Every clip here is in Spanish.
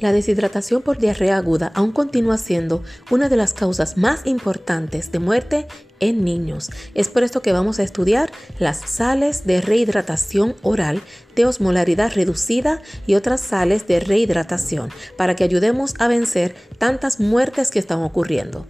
La deshidratación por diarrea aguda aún continúa siendo una de las causas más importantes de muerte en niños. Es por esto que vamos a estudiar las sales de rehidratación oral de osmolaridad reducida y otras sales de rehidratación para que ayudemos a vencer tantas muertes que están ocurriendo.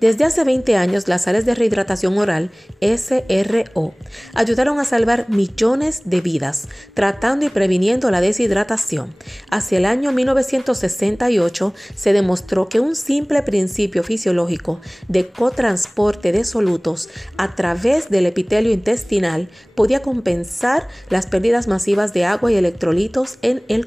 Desde hace 20 años, las sales de rehidratación oral, SRO, ayudaron a salvar millones de vidas, tratando y previniendo la deshidratación. Hacia el año 1968 se demostró que un simple principio fisiológico de cotransporte de solutos a través del epitelio intestinal podía compensar las pérdidas masivas de agua y electrolitos en el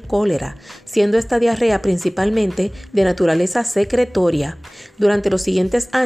cólera, siendo esta diarrea principalmente de naturaleza secretoria. Durante los siguientes años,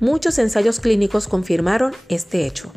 muchos ensayos clínicos confirmaron este hecho.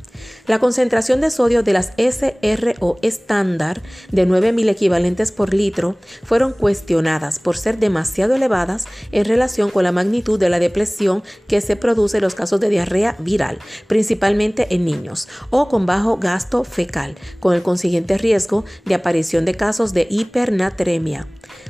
La concentración de sodio de las SRO estándar de 9.000 equivalentes por litro fueron cuestionadas por ser demasiado elevadas en relación con la magnitud de la depresión que se produce en los casos de diarrea viral, principalmente en niños, o con bajo gasto fecal, con el consiguiente riesgo de aparición de casos de hipernatremia.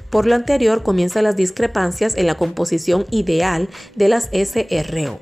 Por lo anterior comienzan las discrepancias en la composición ideal de las SRO.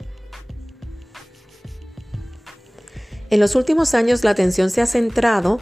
En los últimos años la atención se ha centrado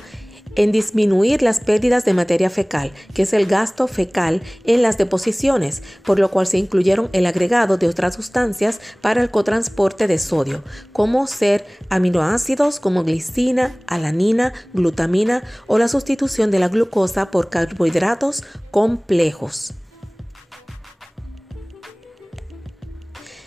en disminuir las pérdidas de materia fecal, que es el gasto fecal en las deposiciones, por lo cual se incluyeron el agregado de otras sustancias para el cotransporte de sodio, como ser aminoácidos como glicina, alanina, glutamina o la sustitución de la glucosa por carbohidratos complejos.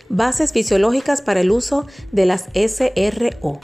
Bases fisiológicas para el uso de las SRO.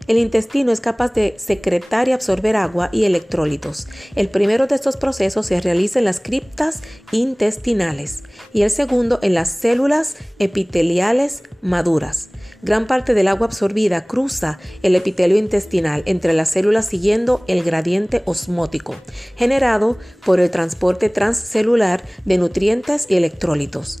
El intestino es capaz de secretar y absorber agua y electrólitos. El primero de estos procesos se realiza en las criptas intestinales y el segundo en las células epiteliales maduras. Gran parte del agua absorbida cruza el epitelio intestinal entre las células siguiendo el gradiente osmótico, generado por el transporte transcelular de nutrientes y electrólitos.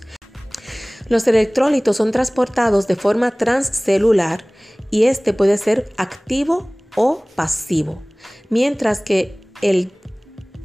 Los electrólitos son transportados de forma transcelular y este puede ser activo o pasivo, mientras que el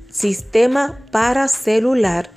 sistema paracelular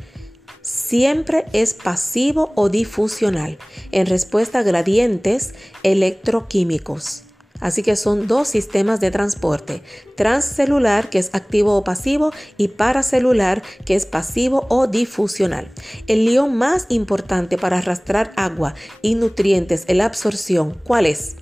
siempre es pasivo o difusional en respuesta a gradientes electroquímicos. Así que son dos sistemas de transporte, transcelular que es activo o pasivo y paracelular que es pasivo o difusional. El ion más importante para arrastrar agua y nutrientes en la absorción, ¿cuál es?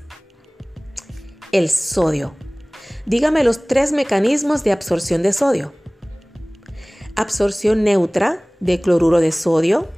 El sodio. Dígame los tres mecanismos de absorción de sodio. Absorción neutra de cloruro de sodio,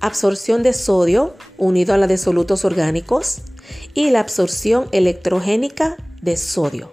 absorción de sodio unido a la de solutos orgánicos y la absorción electrogénica de sodio.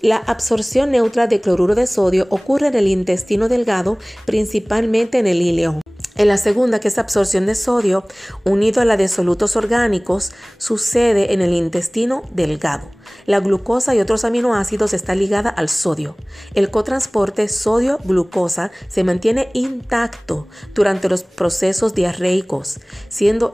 La absorción neutra de cloruro de sodio ocurre en el intestino delgado, principalmente en el ileón. En la segunda, que es absorción de sodio, unido a la de solutos orgánicos, sucede en el intestino delgado. La glucosa y otros aminoácidos está ligada al sodio. El cotransporte sodio-glucosa se mantiene intacto durante los procesos diarreicos, siendo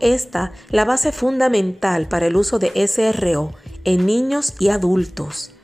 esta la base fundamental para el uso de SRO en niños y adultos.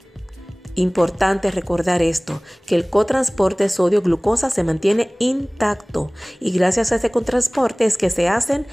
Importante recordar esto, que el cotransporte sodio-glucosa se mantiene intacto y gracias a ese cotransporte es que se hacen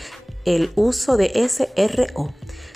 el uso de SRO.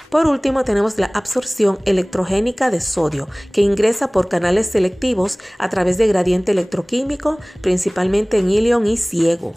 Por último tenemos la absorción electrogénica de sodio, que ingresa por canales selectivos a través de gradiente electroquímico, principalmente en ilion y ciego.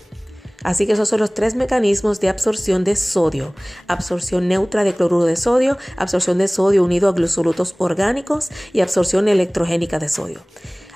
Así que esos son los tres mecanismos de absorción de sodio. Absorción neutra de cloruro de sodio, absorción de sodio unido a glusolutos orgánicos y absorción electrogénica de sodio.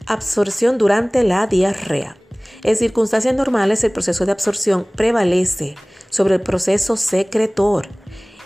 Absorción durante la diarrea. En circunstancias normales el proceso de absorción prevalece sobre el proceso secretor.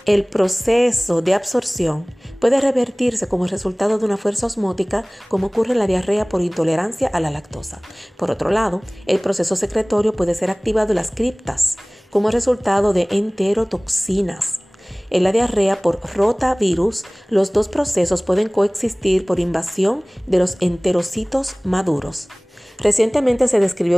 El proceso de absorción puede revertirse como resultado de una fuerza osmótica como ocurre en la diarrea por intolerancia a la lactosa. Por otro lado, el proceso secretorio puede ser activado en las criptas como resultado de enterotoxinas. En la diarrea por rotavirus, los dos procesos pueden coexistir por invasión de los enterocitos maduros. Recientemente se describió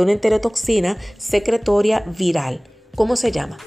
una enterotoxina secretoria viral. ¿Cómo se llama?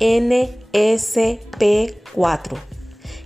NSP4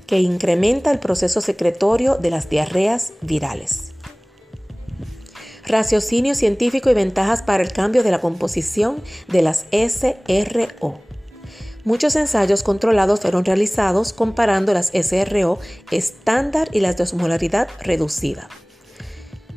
que incrementa el proceso secretorio de las diarreas virales. raciocinio científico y ventajas para el cambio de la composición de las SRO. Muchos ensayos controlados fueron realizados comparando las SRO estándar y las de osmolaridad reducida.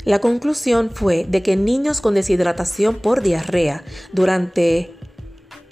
La conclusión fue de que niños con deshidratación por diarrea durante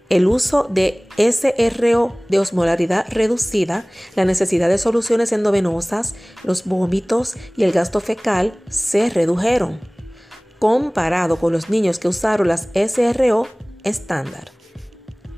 el uso de SRO de osmolaridad reducida, la necesidad de soluciones endovenosas, los vómitos y el gasto fecal se redujeron, comparado con los niños que usaron las SRO estándar.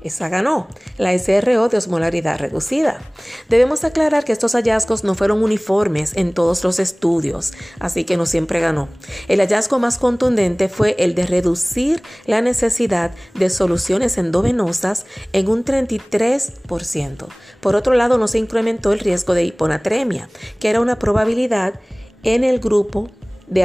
Esa ganó, la SRO de osmolaridad reducida. Debemos aclarar que estos hallazgos no fueron uniformes en todos los estudios, así que no siempre ganó. El hallazgo más contundente fue el de reducir la necesidad de soluciones endovenosas en un 33%. Por otro lado, no se incrementó el riesgo de hiponatremia, que era una probabilidad en el grupo de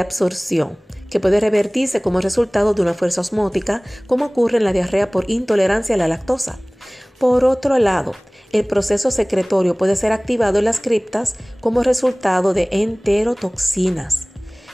absorción que puede revertirse como resultado de una fuerza osmótica, como ocurre en la diarrea por intolerancia a la lactosa. Por otro lado, el proceso secretorio puede ser activado en las criptas como resultado de enterotoxinas.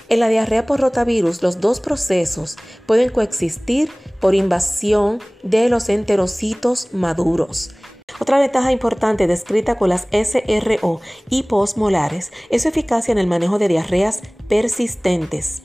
En la diarrea por rotavirus, los dos procesos pueden coexistir por invasión de los enterocitos maduros. Otra ventaja importante descrita con las SRO y posmolares es su eficacia en el manejo de diarreas persistentes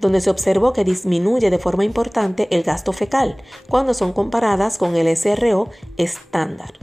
donde se observó que disminuye de forma importante el gasto fecal cuando son comparadas con el SRO estándar.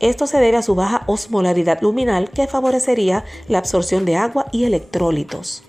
Esto se debe a su baja osmolaridad luminal que favorecería la absorción de agua y electrólitos.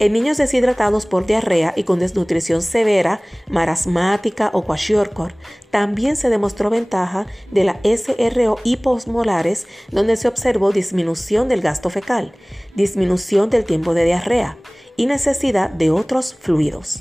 En niños deshidratados por diarrea y con desnutrición severa, marasmática o kwashiorkor, también se demostró ventaja de la SRO hiposmolares, donde se observó disminución del gasto fecal, disminución del tiempo de diarrea, y necesidad de otros fluidos.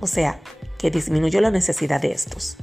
O sea, que disminuyó la necesidad de estos.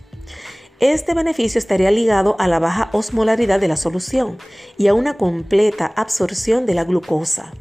Este beneficio estaría ligado a la baja osmolaridad de la solución y a una completa absorción de la glucosa,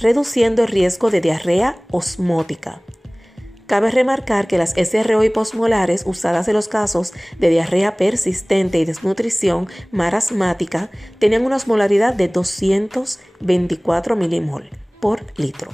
reduciendo el riesgo de diarrea osmótica. Cabe remarcar que las SRO hiposmolares usadas en los casos de diarrea persistente y desnutrición marasmática tenían una osmolaridad de 224 milimol por litro,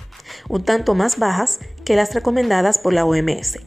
un tanto más bajas que las recomendadas por la OMS.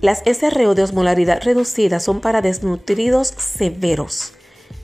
Las SRO de osmolaridad reducida son para desnutridos severos,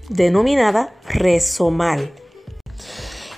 denominada resomal,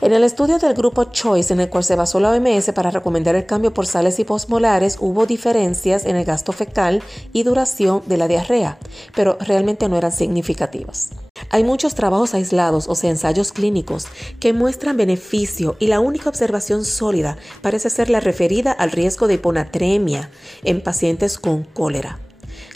en el estudio del grupo Choice, en el cual se basó la OMS para recomendar el cambio por sales hiposmolares, hubo diferencias en el gasto fecal y duración de la diarrea, pero realmente no eran significativas. Hay muchos trabajos aislados, o sea, ensayos clínicos, que muestran beneficio y la única observación sólida parece ser la referida al riesgo de hiponatremia en pacientes con cólera.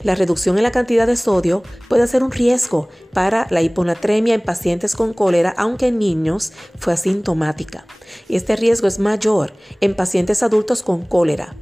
La reducción en la cantidad de sodio puede ser un riesgo para la hiponatremia en pacientes con cólera, aunque en niños fue asintomática. Y este riesgo es mayor en pacientes adultos con cólera,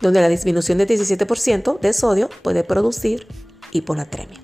donde la disminución de 17% de sodio puede producir hiponatremia.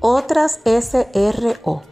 Otras SRO.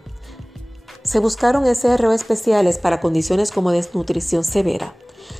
Se buscaron SRO especiales para condiciones como desnutrición severa.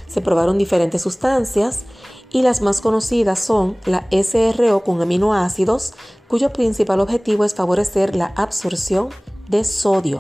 Se probaron diferentes sustancias y las más conocidas son la SRO con aminoácidos, cuyo principal objetivo es favorecer la absorción de sodio.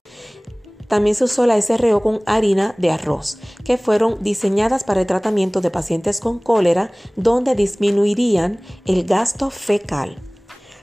También se usó la SRO con harina de arroz, que fueron diseñadas para el tratamiento de pacientes con cólera, donde disminuirían el gasto fecal.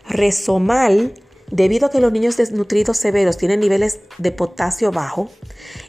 Resomal, debido a que los niños desnutridos severos tienen niveles de potasio bajo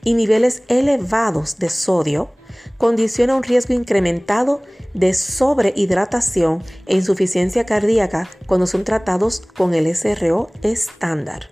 y niveles elevados de sodio, condiciona un riesgo incrementado de sobrehidratación e insuficiencia cardíaca cuando son tratados con el SRO estándar.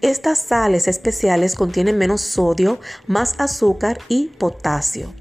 Estas sales especiales contienen menos sodio, más azúcar y potasio.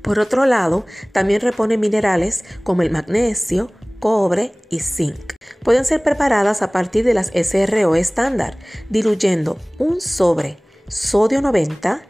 Por otro lado, también repone minerales como el magnesio, cobre y zinc. Pueden ser preparadas a partir de las SRO estándar, diluyendo un sobre sodio 90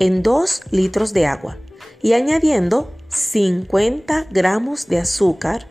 en 2 litros de agua y añadiendo 50 gramos de azúcar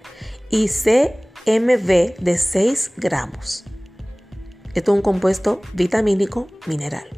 y CMV de 6 gramos. Esto es un compuesto vitamínico mineral.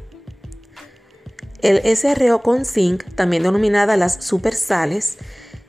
El SRO con zinc, también denominada las supersales,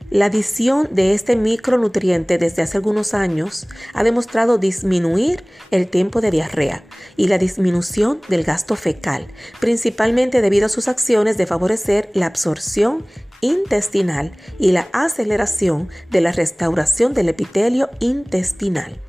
La adición de este micronutriente desde hace algunos años ha demostrado disminuir el tiempo de diarrea y la disminución del gasto fecal, principalmente debido a sus acciones de favorecer la absorción intestinal y la aceleración de la restauración del epitelio intestinal.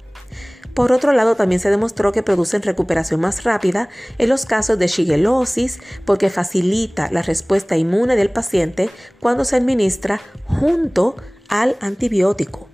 Por otro lado, también se demostró que producen recuperación más rápida en los casos de shigellosis porque facilita la respuesta inmune del paciente cuando se administra junto al antibiótico.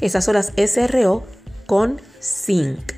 Esas son las SRO con zinc.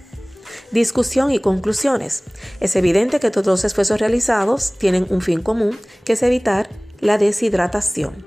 Discusión y conclusiones. Es evidente que todos los esfuerzos realizados tienen un fin común, que es evitar la deshidratación.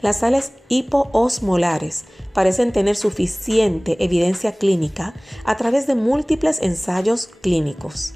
Las sales hipoosmolares parecen tener suficiente evidencia clínica a través de múltiples ensayos clínicos.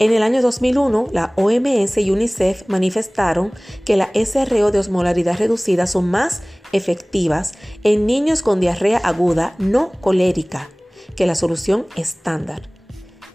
En el año 2001, la OMS y UNICEF manifestaron que la SRO de osmolaridad reducida son más efectivas en niños con diarrea aguda no colérica que la solución estándar.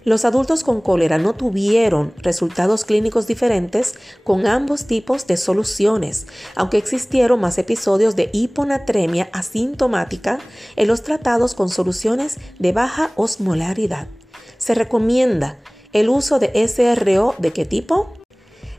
Los adultos con cólera no tuvieron resultados clínicos diferentes con ambos tipos de soluciones, aunque existieron más episodios de hiponatremia asintomática en los tratados con soluciones de baja osmolaridad. Se recomienda el uso de SRO de qué tipo?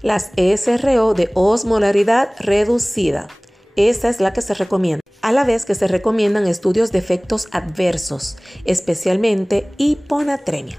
Las SRO de osmolaridad reducida. Esta es la que se recomienda a la vez que se recomiendan estudios de efectos adversos, especialmente hiponatremia.